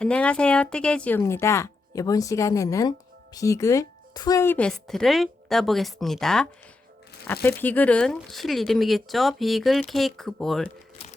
안녕하세요. 뜨개지우입니다. 이번 시간에는 비글 2A 베스트를 떠보겠습니다. 앞에 비글은 실 이름이겠죠? 비글 케이크 볼.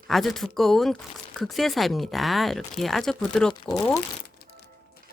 아주 두꺼운 국- 극세사입니다. 이렇게 아주 부드럽고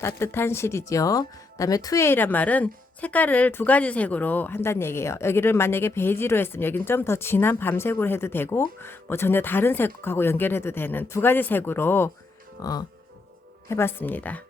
따뜻한 실이죠. 그 다음에 2A란 말은 색깔을 두 가지 색으로 한다는 얘기예요. 여기를 만약에 베이지로 했으면 여기는 좀 더 진한 밤색으로 해도 되고 뭐 전혀 다른 색하고 연결해도 되는 두 가지 색으로 어, 해봤습니다.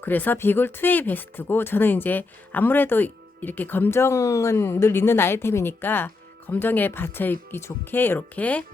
그래서 비글 2A 베스트고 저는 이제 아무래도 이렇게 검정은 늘 있는 아이템이니까 검정에 받쳐 입기 좋게 이렇게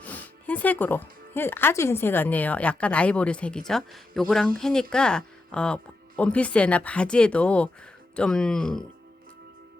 흰색으로 흰- 아주 흰색 아니에요. 약간 아이보리 색이죠. 요거랑 해니까 어, 원피스에나 바지에도 좀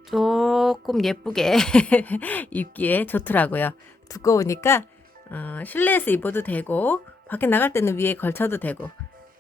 조금 예쁘게 입기에 좋더라고요. 두꺼우니까 어, 실내에서 입어도 되고 밖에 나갈 때는 위에 걸쳐도 되고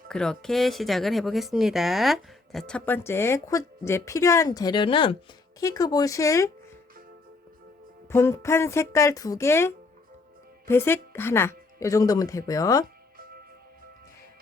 그렇게 시작을 해보겠습니다. 자, 첫 번째 코 이제 필요한 재료는 케이크볼 실 본판 색깔 두 개, 배색 하나 이 정도면 되고요.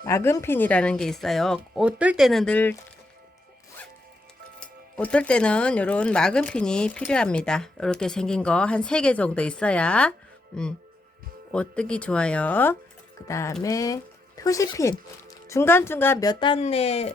마금핀이라는 게 있어요. 어떨 때는 늘 어떨 때는 이런 마금핀이 필요합니다. 이렇게 생긴 거한세개 정도 있어야 음, 옷 뜨기 좋아요. 그 다음에 표시핀 중간중간 몇 단의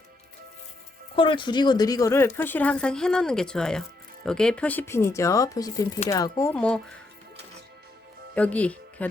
코를 줄이고 느리고를 표시를 항상 해놓는 게 좋아요. 요게 표시핀이죠. 표시핀 필요하고 뭐 여기 겨-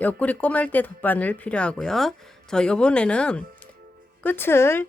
옆구리 꼬맬 때 덧바늘 필요하고요. 저 요번에는 끝을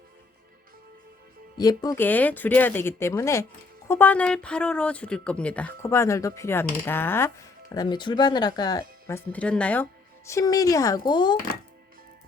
예쁘게 줄여야 되기 때문에 코바늘 8호로 줄일 겁니다. 코바늘도 필요합니다. 그 다음에 줄바늘 아까 말씀드렸나요? 10mm하고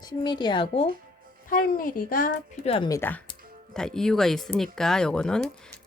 10mm하고 8mm가 필요합니다. 다 이유가 있으니까 요거는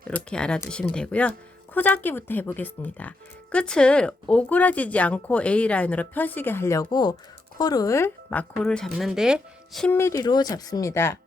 이렇게 알아두시면 되고요. 코 잡기부터 해보겠습니다. 끝을 오그라지지 않고 A라인으로 펴지게 하려고 코를 마코를 잡는데 10mm로 잡습니다.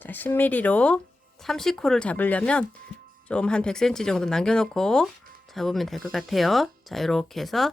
자, 10mm로 30코를 잡으려면 좀 한 100cm 정도 남겨놓고 잡으면 될 것 같아요. 자, 이렇게 해서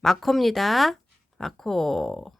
마코입니다. 마코.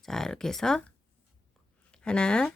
자, 이렇게 해서 하나,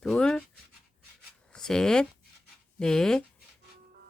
둘, 셋, 넷,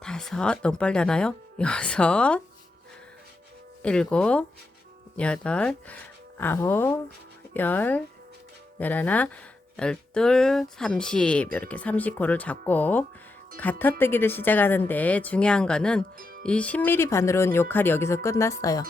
다섯. 너무 빨리 하나요? 여섯, 일곱, 여덟, 아홉, 열, 열하나, 열둘, 삼십. 이렇게 30코를 잡고 가터뜨기를 시작하는데 중요한 거는 이 10mm 바늘은 역할이 여기서 끝났어요.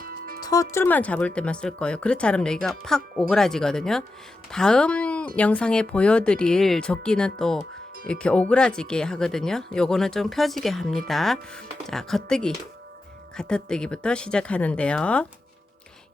첫 줄만 잡을 때만 쓸 거예요. 그렇지 않으면 여기가 팍 오그라지거든요. 다음 영상에 보여드릴 조끼는 또 이렇게 오그라지게 하거든요. 요거는 좀 펴지게 합니다. 자, 겉뜨기. 가터뜨기부터 시작하는데요.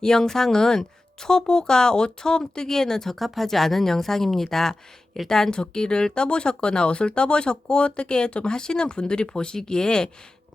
이 영상은 초보가 옷 처음 뜨기에는 적합하지 않은 영상입니다. 일단 조끼를 떠보셨거나 옷을 떠보셨고 뜨개 좀 하시는 분들이 보시기에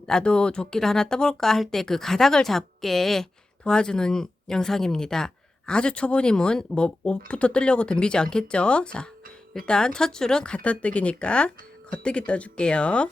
나도 조끼를 하나 떠볼까 할 때 그 가닥을 잡게 도와주는 영상입니다. 아주 초보님은 뭐 옷부터 뜨려고 덤비지 않겠죠? 자, 일단 첫 줄은 가터뜨기니까 겉뜨기 떠줄게요.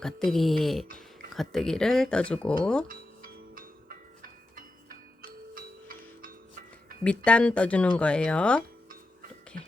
겉뜨기, 겉뜨기를 떠주고 밑단 떠주는 거예요. 이렇게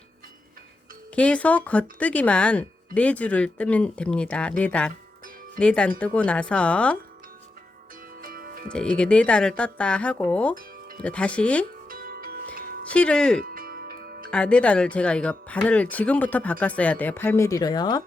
계속 겉뜨기만 네 줄을 뜨면 됩니다. 네 단, 네 단 뜨고 나서 이제 이게 네 단을 떴다 하고 이제 다시 실을 아, 네 단을 제가 이거 바늘을 지금부터 바꿨어야 돼요. 8mm로요.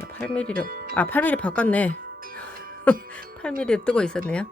8mm로 아, 8mm 바꿨네. 8mm 뜨고 있었네요.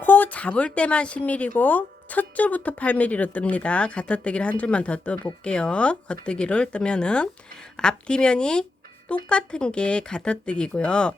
코 잡을 때만 10mm고 첫 줄부터 8mm로 뜹니다. 가터뜨기를 한 줄만 더 떠볼게요. 겉뜨기를 뜨면은 앞뒤면이 똑같은 게 가터뜨기고요.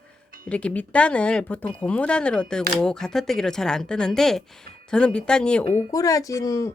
이렇게 밑단을 보통 고무단으로 뜨고 가터뜨기로 잘 안 뜨는데 저는 밑단이 오그라진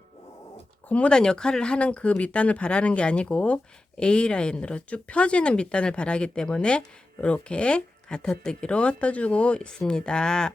고무단 역할을 하는 그 밑단을 바라는 게 아니고 A라인으로 쭉 펴지는 밑단을 바라기 때문에 이렇게 가터뜨기로 떠주고 있습니다.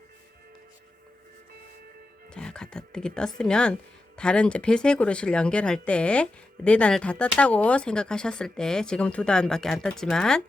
자, 가타뜨기 떴으면 다른 이제 배색으로 실 연결할 때 네 단을 다 떴다고 생각하셨을 때 지금 두 단밖에 안 떴지만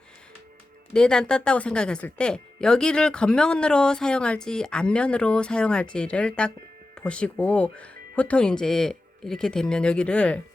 네 단 떴다고 생각했을 때 여기를 겉면으로 사용할지 앞면으로 사용할지를 딱 보시고 보통 이제 이렇게 되면 여기를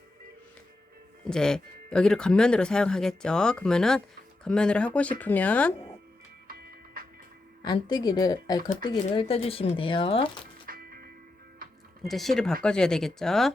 이제 여기를 겉면으로 사용하겠죠. 그러면은 겉면으로 하고 싶으면 안 뜨기를 아니 겉뜨기를 떠주시면 돼요. 이제 실을 바꿔줘야 되겠죠.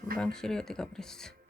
금방 실이 어디 가버렸어.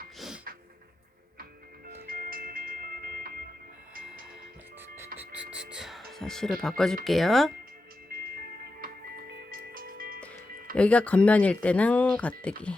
자, 실을 바꿔줄게요. 여기가 겉면일 때는 겉뜨기.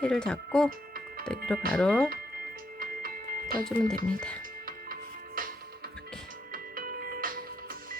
실을 잡고 겉뜨기로 바로 떠주면 됩니다.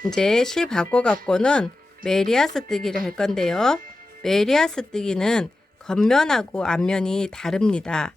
이제 실 바꿔 갖고는 메리아스 뜨기를 할 건데요. 메리아스 뜨기는 겉면하고 앞면이 다릅니다.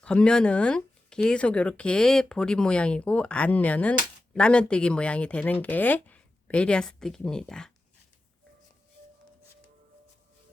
겉면은 계속 이렇게 보리 모양이고 앞면은 라면 뜨기 모양이 되는 게 메리아스 뜨기입니다.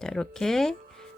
자, 이렇게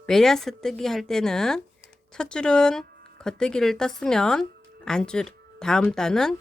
메리아스 뜨기 할 때는 첫 줄은 겉뜨기를 떴으면 안줄 다음 단은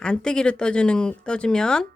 안뜨기를 떠주는 떠주면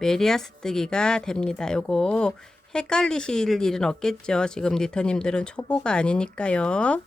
메리아스 뜨기가 됩니다. 요거 헷갈리실 일은 없겠죠. 지금 니터님들은 초보가 아니니까요.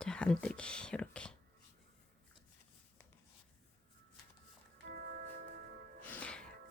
자, 안뜨기 이렇게.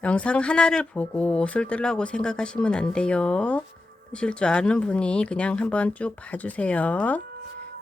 영상 하나를 보고 옷을 뜨려고 생각하시면 안 돼요. 뜨실 줄 아는 분이 그냥 한번 쭉 봐주세요.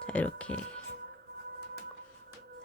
자, 이렇게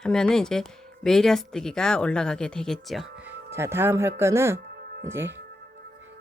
하면은 이제 메리아스 뜨기가 올라가게 되겠죠. 자, 다음 할 거는 이제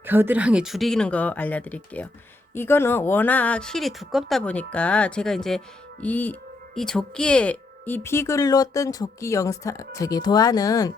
겨드랑이 줄이는 거 알려드릴게요. 이거는 워낙 실이 두껍다 보니까 제가 이제 이, 이 조끼에 이 비글로 뜬 조끼 영상, 저기 도안은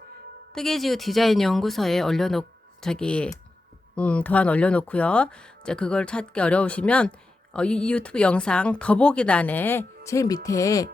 뜨개지우 디자인 연구소에 올려놓, 저기, 음, 도안 올려놓고요. 이제 그걸 찾기 어려우시면 어, 이 유튜브 영상 더보기란에 제일 밑에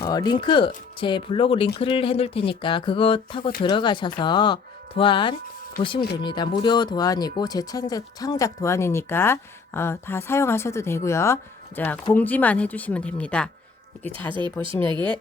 어, 링크 제 블로그 링크를 해놓을 테니까 그거 타고 들어가셔서 도안 보시면 됩니다. 무료 도안이고 제 창작, 창작 도안이니까 어, 다 사용하셔도 되고요. 자 공지만 해주시면 됩니다. 이렇게 자세히 보시면 여기에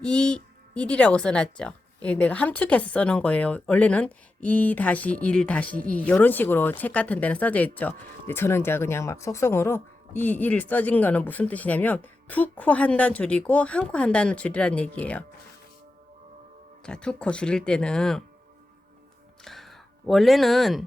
이 1이라고 써놨죠. 이게 내가 함축해서 써놓은 거예요. 원래는 2 다시 1 다시 2 이런 식으로 책 같은 데는 써져 있죠. 근데 저는 이제 그냥 막 속성으로 이 1을 써진 거는 무슨 뜻이냐면 두 코 한 단 줄이고 한 코 한 단을 줄이란 얘기예요. 자, 두 코 줄일 때는 원래는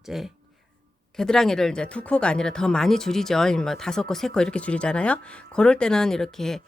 이제 겨드랑이를 이제 두 코가 아니라 더 많이 줄이죠. 뭐 다섯 코, 세 코 이렇게 줄이잖아요. 그럴 때는 이렇게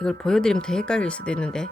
이걸 보여드리면 더 헷갈릴 수도 있는데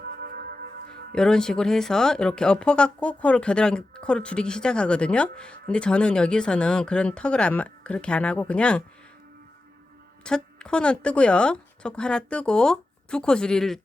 이런 식으로 해서 이렇게 엎어갖고 코를 겨드랑이 코를 줄이기 시작하거든요. 근데 저는 여기서는 그런 턱을 안 그렇게 안 하고 그냥 첫 코는 뜨고요. 첫 코 하나 뜨고 두 코 줄일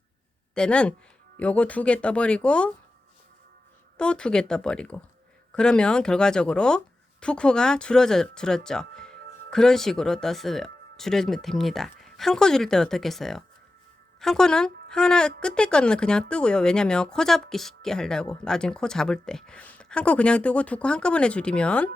때는 요거 두 개 떠버리고 또 두 개 떠버리고 그러면 결과적으로 두 코가 줄어져 줄었죠. 그런 식으로 떴어요. 줄여주면 됩니다. 한 코 줄일 때 어떻게 써요? 한 코는 하나 끝에 거는 그냥 뜨고요. 왜냐면 코 잡기 쉽게 하려고 나중에 코 잡을 때 한 코 그냥 뜨고 두 코 한꺼번에 줄이면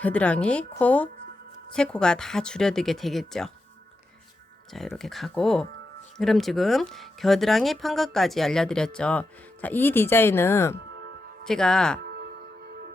겨드랑이, 코, 세 코가 다 줄여들게 되겠죠. 자 이렇게 가고 그럼 지금 겨드랑이 판 것까지 알려드렸죠. 자 이 디자인은 제가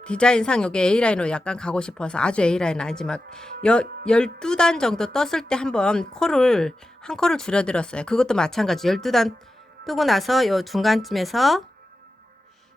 디자인상 여기 A라인으로 약간 가고 싶어서 아주 A라인 아니지만 여, 12단 정도 떴을 때 한번 코를 한 코를 줄여들었어요. 그것도 마찬가지 12단 뜨고 나서 요 중간쯤에서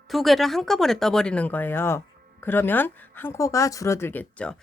두 개를 한꺼번에 떠버리는 거예요. 그러면 한 코가 줄어들겠죠.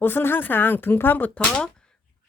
옷은 항상 등판부터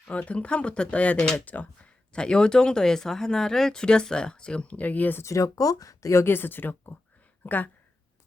어, 등판부터 떠야 되겠죠. 자, 요 정도에서 하나를 줄였어요. 지금 여기에서 줄였고 또 여기에서 줄였고. 그러니까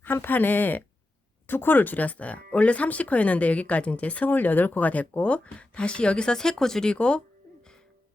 한 판에 두 코를 줄였어요. 원래 30코였는데 여기까지 이제 28코가 됐고 다시 여기서 세 코 줄이고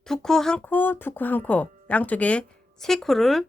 두 코, 한 코, 두 코, 한 코. 양쪽에 세 코를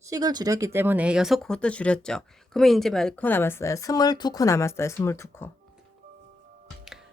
씩을 줄였기 때문에 여섯 코도 줄였죠. 그러면 이제 몇 코 남았어요? 22코 남았어요. 22코.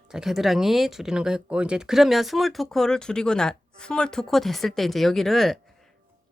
자, 겨드랑이 줄이는 거 했고 이제 그러면 22코를 줄이고 나 22코 됐을 때 이제 여기를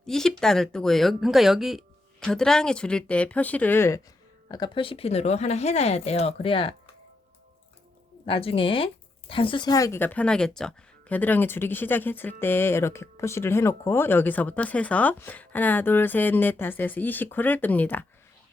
20단을 뜨고요. 여, 그러니까 여기 겨드랑이 줄일 때 표시를 아까 표시핀으로 하나 해놔야 돼요. 그래야 나중에 단수 세하기가 편하겠죠. 겨드랑이 줄이기 시작했을 때 이렇게 표시를 해놓고 여기서부터 세서 하나 둘 셋 넷 다섯 여섯 20코를 뜹니다.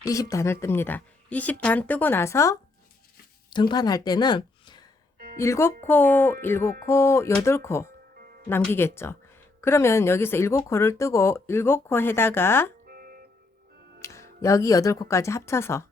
20단을 뜹니다. 20단 뜨고 나서 등판할 때는 7코, 7코, 8코 남기겠죠. 그러면 여기서 7코를 뜨고 7코 해다가 여기 8코까지 합쳐서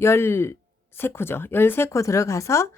13코죠. 13코 들어가서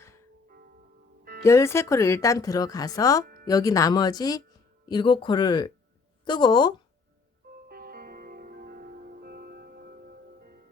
13코를 일단 들어가서 여기 나머지 7코를 뜨고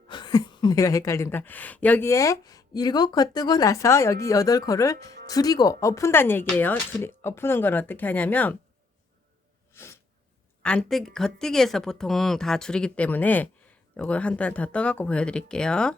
내가 헷갈린다. 여기에 7코 뜨고 나서 여기 8코를 줄이고 엎은다는 얘기예요. 줄이, 엎는 건 어떻게 하냐면 안 뜨, 겉뜨기에서 보통 다 줄이기 때문에 요거 한달더 떠갖고 보여드릴게요.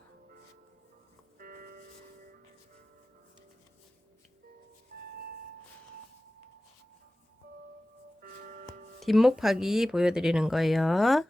뒷목 파기 보여드리는 거예요.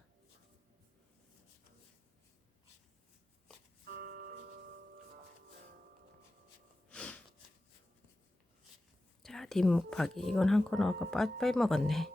자, 뒷목 파기. 이건 한 코너 아까 빠, 빼먹었네.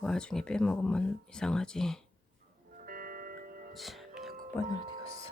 그 와중에 빼먹으면 이상하지. 참, 내 코바늘 어디 갔어?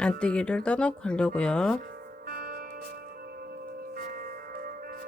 안뜨기를 떠놓고 하려고요.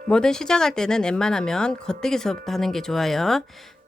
뭐든 시작할 때는 웬만하면 겉뜨기서부터 하는 게 좋아요.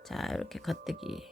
자, 이렇게 겉뜨기.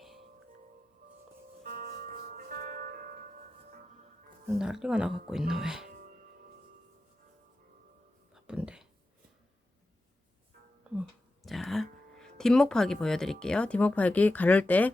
난리가 나갖고 있나 왜? 바쁜데. 음, 자, 뒷목 파기 보여드릴게요. 뒷목 파기 가를 때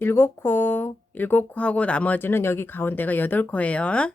일곱 코, 일곱 코 하고 나머지는 여기 가운데가 여덟 코예요.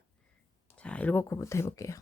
자, 일곱 코부터 해볼게요.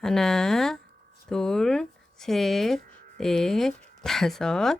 하나, 둘, 셋, 넷, 다섯,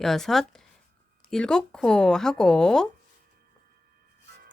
여섯, 일곱 코 하고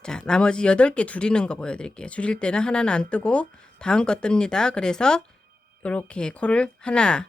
자, 나머지 여덟 개 줄이는 거 보여드릴게요. 줄일 때는 하나는 안 뜨고 다음 거 뜹니다. 그래서 이렇게 코를 하나,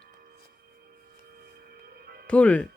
둘,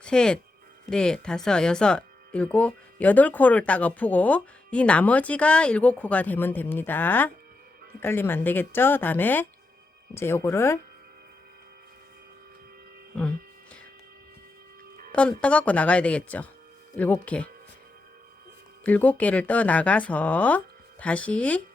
셋, 넷, 다섯, 여섯, 일곱, 여덟 코를 딱 엎고 이 나머지가 일곱 코가 되면 됩니다. 헷갈리면 안 되겠죠? 다음에 이제 요거를 음, 떠, 떠갖고 나가야 되겠죠? 일곱 개. 일곱 개를 떠 나가서 다시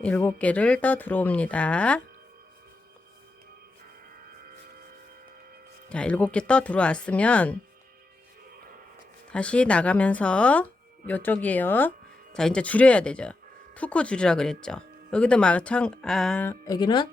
일곱 개를 떠 들어옵니다. 자, 일곱 개떠 들어왔으면 다시 나가면서 요쪽이에요. 자, 이제 줄여야 되죠. 두코 줄이라 그랬죠. 여기도 마찬 아, 여기는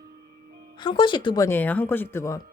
한 코씩 두 번이에요. 한 코씩 두 번.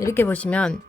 이렇게 보시면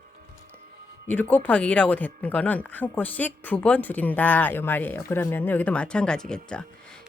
1 곱하기 2라고 된 거는 한 코씩 두 번 줄인다 요 말이에요. 그러면 여기도 마찬가지겠죠.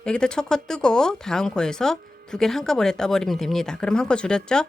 여기도 첫코 뜨고 다음 코에서 두 개를 한꺼번에 떠버리면 됩니다. 그럼 한코 줄였죠?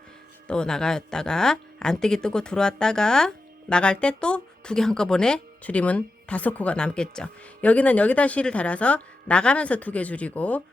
또 나갔다가 안 뜨기 뜨고 들어왔다가 나갈 때 또 두 개 한꺼번에 줄이면 다섯 코가 남겠죠. 여기는 여기다 실을 달아서 나가면서 두 개 줄이고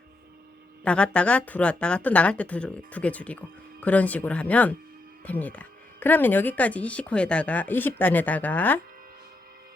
나갔다가 들어왔다가 또 나갈 때 두 개 줄이고 그런 식으로 하면 됩니다. 그러면 여기까지 20호에다가 20단에다가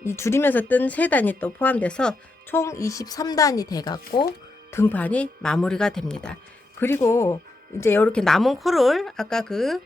이 줄이면서 뜬세 단이 또 포함돼서 총 23단이 돼 갖고 등판이 마무리가 됩니다. 그리고 이제 이렇게 남은 코를 아까 그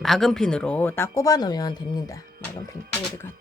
막은 핀으로 딱 꼽아 놓으면 됩니다. 막은 핀 어디 갔다.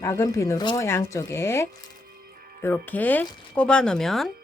막은 핀으로 양쪽에 이렇게 꼽아 놓으면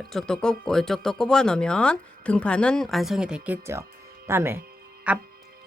이쪽도 꼽고 이쪽도 꼽아 놓으면 등판은 완성이 됐겠죠. 다음에 앞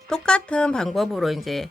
똑같은 방법으로 이제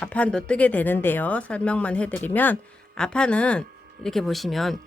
앞판도 뜨게 되는데요. 설명만 해드리면 앞판은 이렇게 보시면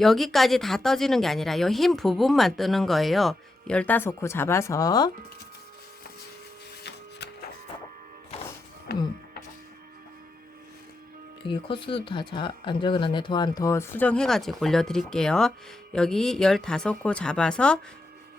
여기까지 다 떠지는 게 아니라 이 흰 부분만 뜨는 거예요. 15코 잡아서 음. 여기 코스도 다안 적어놨네. 더한 더 수정해가지고 올려드릴게요. 여기 15코 잡아서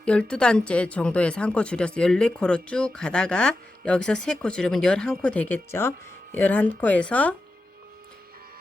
12단째 정도에서 한 코 줄여서 14코로 쭉 가다가 여기서 3코 줄이면 11코 되겠죠. 11코에서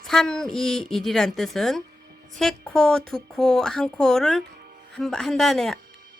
3, 2, 1이란 뜻은 세 코, 두 코, 한 코를 한, 한 단에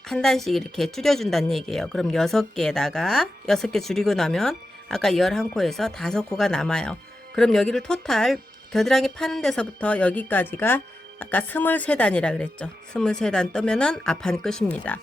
한 단씩 이렇게 줄여준다는 얘기예요. 그럼 여섯 개에다가 여섯 개 줄이고 나면 아까 열한 코에서 다섯 코가 남아요. 그럼 여기를 토탈 겨드랑이 파는 데서부터 여기까지가 아까 스물세 단이라 그랬죠. 스물세 단 뜨면은 앞판 끝입니다.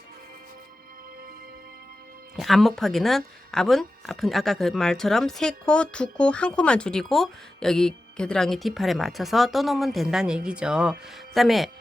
안목 파기는 앞은 앞은 아까 그 말처럼 세 코, 두 코, 한 코만 줄이고 여기 겨드랑이 뒷팔에 맞춰서 떠놓으면 된다는 얘기죠. 그 다음에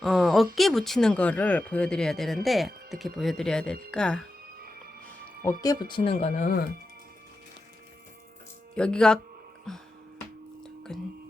어, 어깨 붙이는 거를 보여드려야 되는데 어떻게 보여드려야 될까? 어깨 붙이는 거는 여기가 잠깐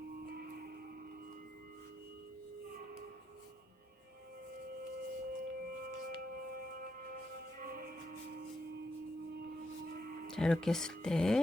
자 이렇게 했을 때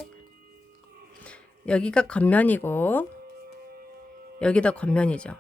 여기가 겉면이고 여기도 겉면이죠.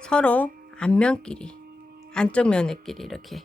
서로 앞면끼리 안쪽 면끼리 이렇게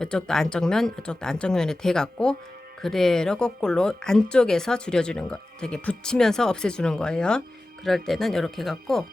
이쪽도 안쪽 면 이쪽도 안쪽 면에 대갖고 그대로 거꾸로 안쪽에서 줄여주는 거 되게 붙이면서 없애주는 거예요. 그럴 때는 이렇게 갖고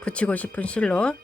붙이고 싶은 실로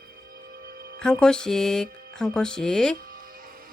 한 코씩 한 코씩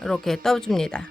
이렇게 떠줍니다.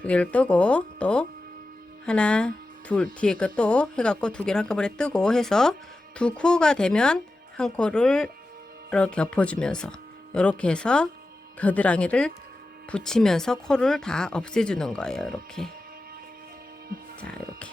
두 개를 뜨고 또 하나 둘 뒤에 것도 해갖고 두 개를 한꺼번에 뜨고 해서 두 코가 되면 한 코를 이렇게 엎어주면서 이렇게 해서 겨드랑이를 붙이면서 코를 다 없애주는 거예요. 이렇게 자 이렇게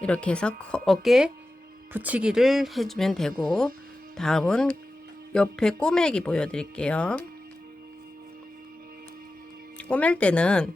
이렇게 해서 코, 어깨 붙이기를 해주면 되고 다음은 옆에 꼬매기 보여드릴게요. 꼬맬 때는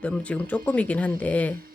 너무 지금 조금이긴 한데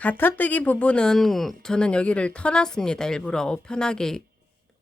가타뜨기 부분은 저는 여기를 터놨습니다. 일부러 어, 편하게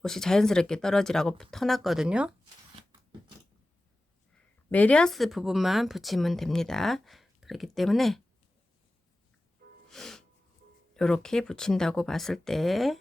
옷이 자연스럽게 떨어지라고 터놨거든요. 메리아스 부분만 붙이면 됩니다. 그렇기 때문에 이렇게 붙인다고 봤을 때잘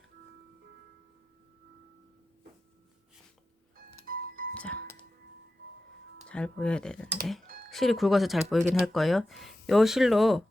보여야 되는데. 실이 굵어서 잘 보이긴 할 거예요. 요 실로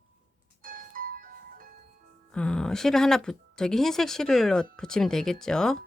어, 실을 하나 붙 저기 흰색 실을 붙이면 되겠죠.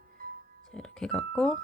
자, 이렇게 갖고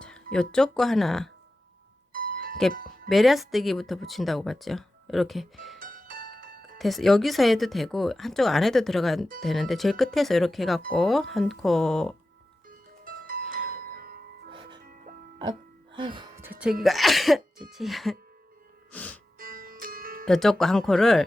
자, 요쪽 거 하나 이렇게 메리아스 뜨기부터 붙인다고 봤죠. 이렇게 돼서 여기서 해도 되고 한쪽 안에도 들어가 되는데 제일 끝에서 이렇게 해갖고 한 코 아이고, 재채기가, 재채기. 이쪽 거한 코를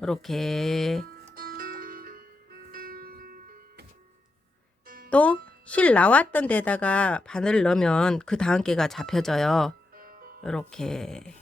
이렇게 또 실 나왔던 데다가 바늘을 넣으면 그 다음 개가 잡혀져요. 이렇게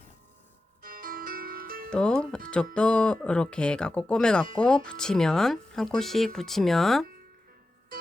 또 이쪽도 이렇게 갖고 꼬매 갖고 붙이면 한 코씩 붙이면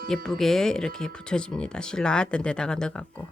예쁘게 이렇게 붙여집니다. 실 나왔던 데다가 넣어 갖고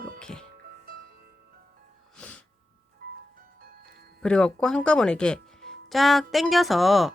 이렇게 그래갖고 한꺼번에 이렇게 쫙 당겨서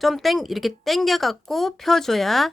좀 땡 이렇게 당겨갖고 펴줘야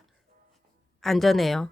안전해요.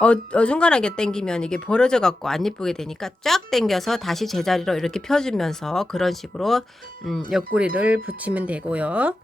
어, 어중간하게 당기면 이게 벌어져 갖고 안 예쁘게 되니까 쫙 당겨서 다시 제자리로 이렇게 펴주면서 그런 식으로 음, 옆구리를 붙이면 되고요.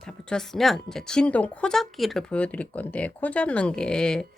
다 붙였으면 이제 진동 코 잡기를 보여드릴 건데 코 잡는 게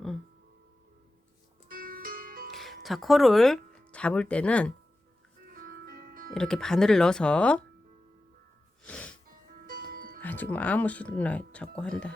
음. 자, 코를 잡을 때는 이렇게 바늘을 넣어서 아, 지금 아무 싫으나 자꾸 한다.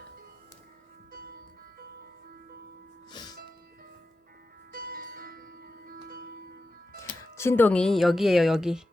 진동이 여기에요, 여기.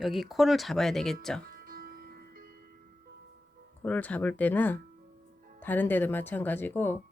여기 코를 잡아야 되겠죠. 코를 잡을 때는 다른 데도 마찬가지고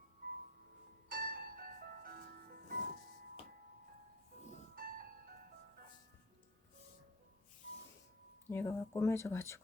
얘가 꼬매져가지고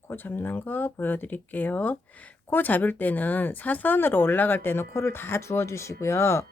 코 잡는 거 보여드릴게요. 코 잡을 때는 사선으로 올라갈 때는 코를 다 주워 주시고요.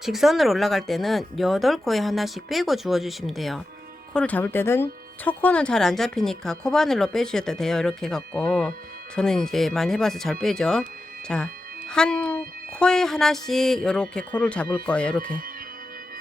직선으로 올라갈 때는 8코에 하나씩 빼고 주워 주시면 돼요. 코를 잡을 때는 첫 코는 잘 안 잡히니까 코 바늘로 빼주셔도 돼요. 이렇게 해갖고 저는 이제 많이 해봐서 잘 빼죠. 자, 한 코에 하나씩 이렇게 코를 잡을 거예요. 이렇게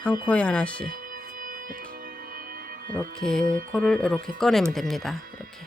한 코에 하나씩 이렇게, 이렇게 코를 이렇게 꺼내면 됩니다. 이렇게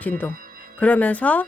진동. 그러면서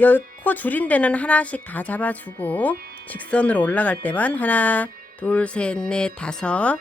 여기 코 줄인 데는 하나씩 다 잡아주고 직선으로 올라갈 때만 하나, 둘, 셋, 넷, 다섯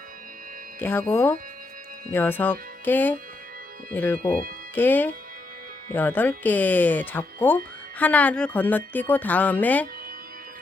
개 하고 여섯 개, 일곱 개, 여덟 개 잡고 하나를 건너뛰고 다음에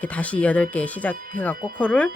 이렇게 다시 여덟 개 시작해갖고 코를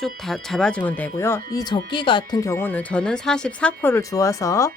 쭉 다 잡아주면 되고요. 이 조끼 같은 경우는 저는 44코를 주어서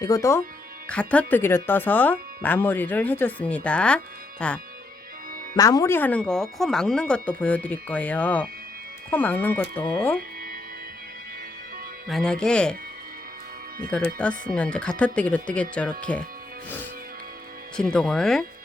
이것도 가터뜨기로 떠서 마무리를 해줬습니다. 자, 마무리하는 거, 코 막는 것도 보여드릴 거예요. 코 막는 것도 만약에 이거를 떴으면 이제 가터뜨기로 뜨겠죠. 이렇게 진동을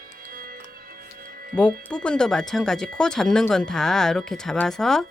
목 부분도 마찬가지 코 잡는 건 다 이렇게 잡아서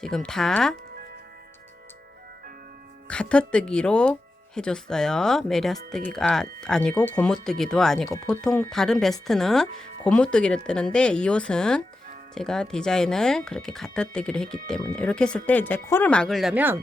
지금 다 가터뜨기로 해줬어요. 메리아스뜨기가 아니고 고무뜨기도 아니고 보통 다른 베스트는 고무뜨기로 뜨는데 이 옷은 제가 디자인을 그렇게 가터뜨기로 했기 때문에 이렇게 했을 때 이제 코를 막으려면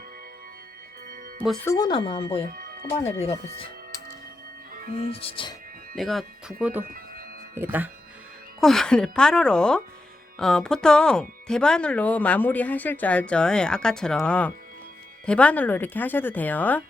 뭐 쓰고 나면 안 보여. 코바늘을 내가 보자. 에이 진짜 내가 두고도 되겠다. 코바늘 8호로 어, 보통 대바늘로 마무리 하실 줄 알죠? 예, 아까처럼 대바늘로 이렇게 하셔도 돼요.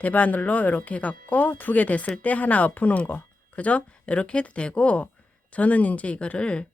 대바늘로 이렇게 해갖고 두 개 됐을 때 하나 엎는 거 그죠? 이렇게 해도 되고 저는 이제 이거를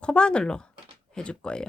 코바늘로 해줄 거예요.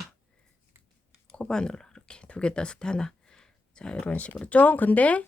코바늘로 이렇게 두 개 떴을 때 하나 자 이런 식으로 좀 근데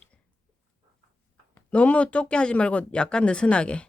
너무 좁게 하지 말고 약간 느슨하게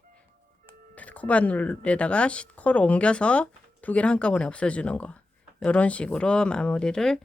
코바늘에다가 시- 코를 옮겨서 두 개를 한꺼번에 없애주는 거. 이런 식으로 마무리를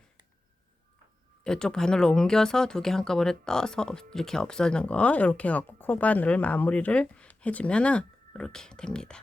이쪽 바늘로 옮겨서 두 개 한꺼번에 떠서 없- 이렇게 없애는 거. 이렇게 해갖고 코바늘을 마무리를 해주면은 이렇게 됩니다.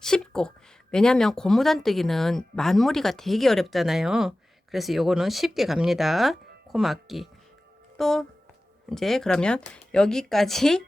쉽고. 왜냐하면 고무단뜨기는 마무리가 되게 어렵잖아요. 그래서 요거는 쉽게 갑니다. 코 막기. 또 이제 그러면 여기까지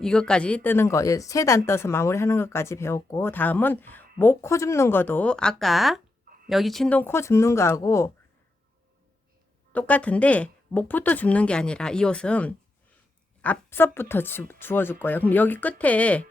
이것까지 뜨는 거 세 단 떠서 마무리하는 것까지 배웠고 다음은 목 코 줍는 것도 아까 여기 진동 코 줍는 거하고 똑같은데 목부터 줍는 게 아니라 이 옷은 앞서부터 주, 주워줄 거예요. 그럼 여기 끝에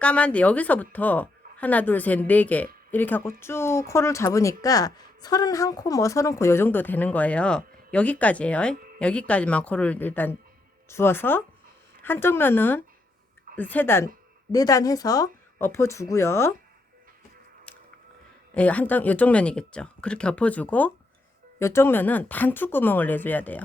까만데 여기서부터 하나 둘 셋 네 개 이렇게 하고 쭉 코를 잡으니까 서른 한코뭐 서른 코요 정도 되는 거예요. 여기까지예요. 여기까지만 코를 일단 주어서 한쪽 면은 세 단, 네 단 해서 엎어주고요. 예, 한쪽 이쪽 면이겠죠. 그렇게 엎어주고 이쪽 면은 단축 구멍을 내줘야 돼요.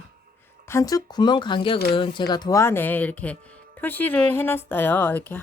단축 구멍 간격은 제가 도안에 이렇게 표시를 해놨어요. 이렇게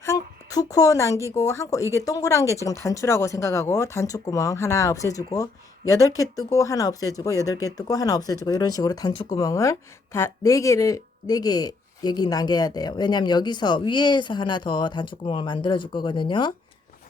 한 두 코 남기고 한 코 이게 동그란 게 지금 단추라고 생각하고 단축 구멍 하나 없애주고 여덟 개 뜨고 하나 없애주고 여덟 개 뜨고 하나 없애주고 이런 식으로 단축 구멍을 다 네 개를 네 개 여기 남겨야 돼요. 왜냐면 여기서 위에서 하나 더 단축 구멍을 만들어 줄 거거든요.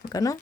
그러니까는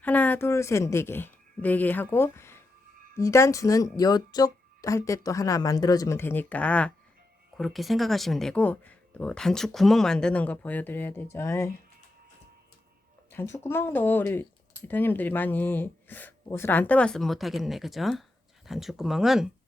하나 둘 셋 네 개 네 개 하고 이 단추는 이쪽 할 때 또 하나 만들어 주면 되니까 그렇게 생각하시면 되고 또 단축 구멍 만드는 거 보여 드려야 되죠. 단축 구멍도 우리 대표님들이 많이 옷을 안 떠봤으면 못하겠네, 그죠? 단축 구멍은 자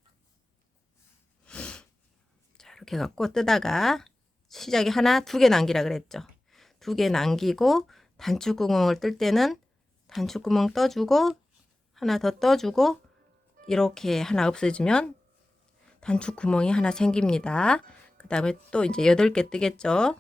이렇게 갖고 뜨다가 시작이 하나 두 개 남기라 그랬죠. 두 개 남기고 단축 구멍을 뜰 때는 단축 구멍 떠주고 하나 더 떠주고 이렇게 하나 없애주면 단축 구멍이 하나 생깁니다. 그 다음에 또 이제 여덟 개 뜨겠죠.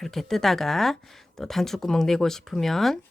이렇게 뜨다가 또 단축 구멍 내고 싶으면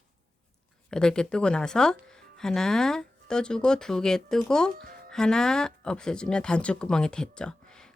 여덟 개 뜨고 나서 하나 떠주고 두 개 뜨고 하나 없애주면 단축 구멍이 됐죠.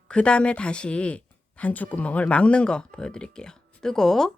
그 다음에 다시 단축 구멍을 막는 거 보여드릴게요. 뜨고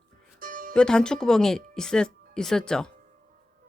요 단축 구멍이 있었, 있었죠.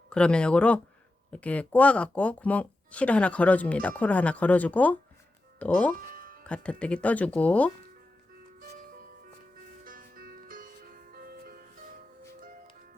그러면 요거로 이렇게 꼬아갖고 구멍 실을 하나 걸어줍니다. 코를 하나 걸어주고 또 가타뜨기 떠주고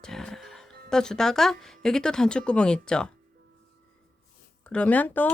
자 떠주다가 여기 또 단축 구멍 있죠. 그러면 또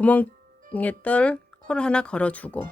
구멍에 뜰 코를 하나 걸어주고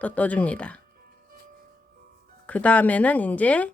또 떠줍니다. 그 다음에는 이제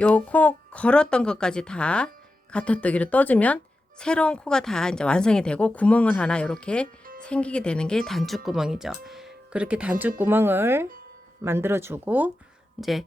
요 코 걸었던 것까지 다 가타뜨기로 떠주면 새로운 코가 다 이제 완성이 되고 구멍은 하나 이렇게 생기게 되는 게 단축 구멍이죠. 그렇게 단축 구멍을 만들어 주고 이제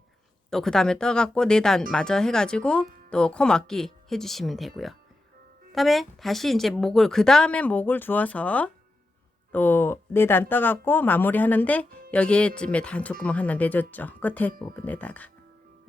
또 그 다음에 떠갖고 네단 마저 해가지고 또 코 막기 해주시면 되고요. 그다음에 다시 이제 목을 그 다음에 목을 주어서 또 네단 떠갖고 마무리하는데 여기에쯤에 단추구멍 하나 내줬죠. 끝에 부분에다가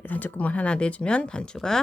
단추구멍 하나 내주면 단추가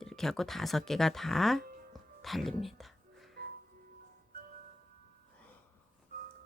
이렇게 하고 다섯 개가 다 달립니다.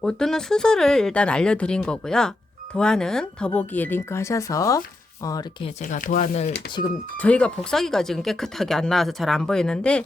옷 뜨는 순서를 일단 알려드린 거고요. 도안은 더보기에 링크 하셔서 어, 이렇게 제가 도안을 지금 저희가 복사기가 지금 깨끗하게 안 나와서 잘 안 보이는데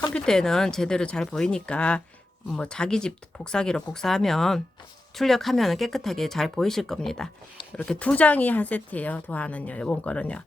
컴퓨터에는 제대로 잘 보이니까 뭐 자기 집 복사기로 복사하면 출력하면 깨끗하게 잘 보이실 겁니다. 이렇게 두 장이 한 세트예요. 도안은요. 이번 거는요.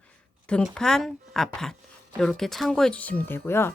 등판, 앞판 이렇게 참고해 주시면 되고요.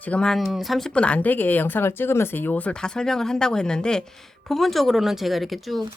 지금 한 30분 안 되게 영상을 찍으면서 이 옷을 다 설명을 한다고 했는데 부분적으로는 제가 이렇게 쭉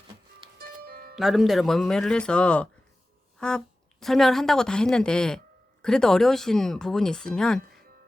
나름대로 몸매를 해서 아, 설명을 한다고 다 했는데 그래도 어려우신 부분이 있으면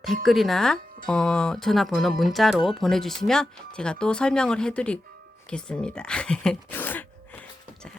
댓글이나 어, 전화번호 문자로 보내주시면 제가 또 설명을 해드리겠습니다. 자,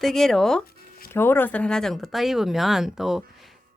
뜨개로 겨울옷을 하나 정도 떠 입으면 또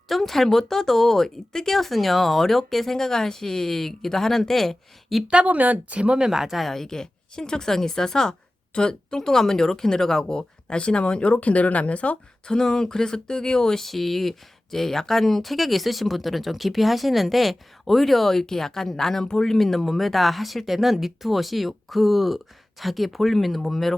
좀 잘 못 떠도 이 뜨개옷은요 어렵게 생각하시기도 하는데 입다 보면 제 몸에 맞아요 이게 신축성이 있어서 저 뚱뚱하면 요렇게 늘어가고 날씬하면 요렇게 늘어나면서 저는 그래서 뜨개 옷이 이제 약간 체격이 있으신 분들은 좀 깊이 하시는데 오히려 이렇게 약간 나는 볼륨 있는 몸매다 하실 때는 니트 옷이 요- 그 자기의 볼륨 있는 몸매를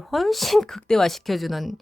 훨씬 극대화 시켜주는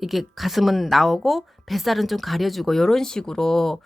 이게 가슴은 나오고 뱃살은 좀 가려주고 이런 식으로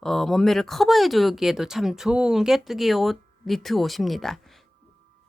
어, 몸매를 커버해 주기에도 참 좋은 게 뜨개 옷 니트 옷입니다.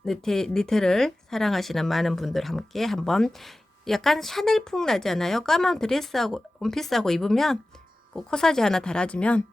니트, 니트를 사랑하시는 많은 분들 함께 한번 약간 샤넬풍 나잖아요. 까만 드레스하고 원피스하고 입으면 그 코사지 하나 달아주면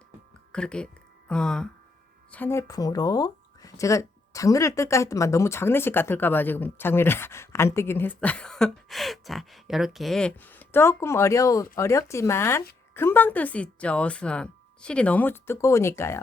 그렇게 어 샤넬풍으로 제가 장미를 뜰까 했더만 너무 장례식 같을까봐 지금 장미를 안 뜨긴 했어요. 자 이렇게 조금 어려 어렵지만 금방 뜰 수 있죠 옷은 실이 너무 두꺼우니까요.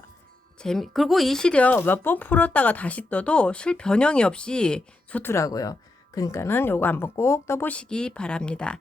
재미 그리고 이 실이요 몇 번 풀었다가 다시 떠도 실 변형이 없이 좋더라고요. 그러니까는 요거 한번 꼭 떠보시기 바랍니다.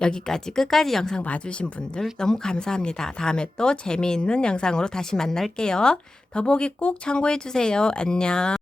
여기까지 끝까지 영상 봐주신 분들 너무 감사합니다. 다음에 또 재미있는 영상으로 다시 만날게요. 더보기 꼭 참고해주세요. 안녕.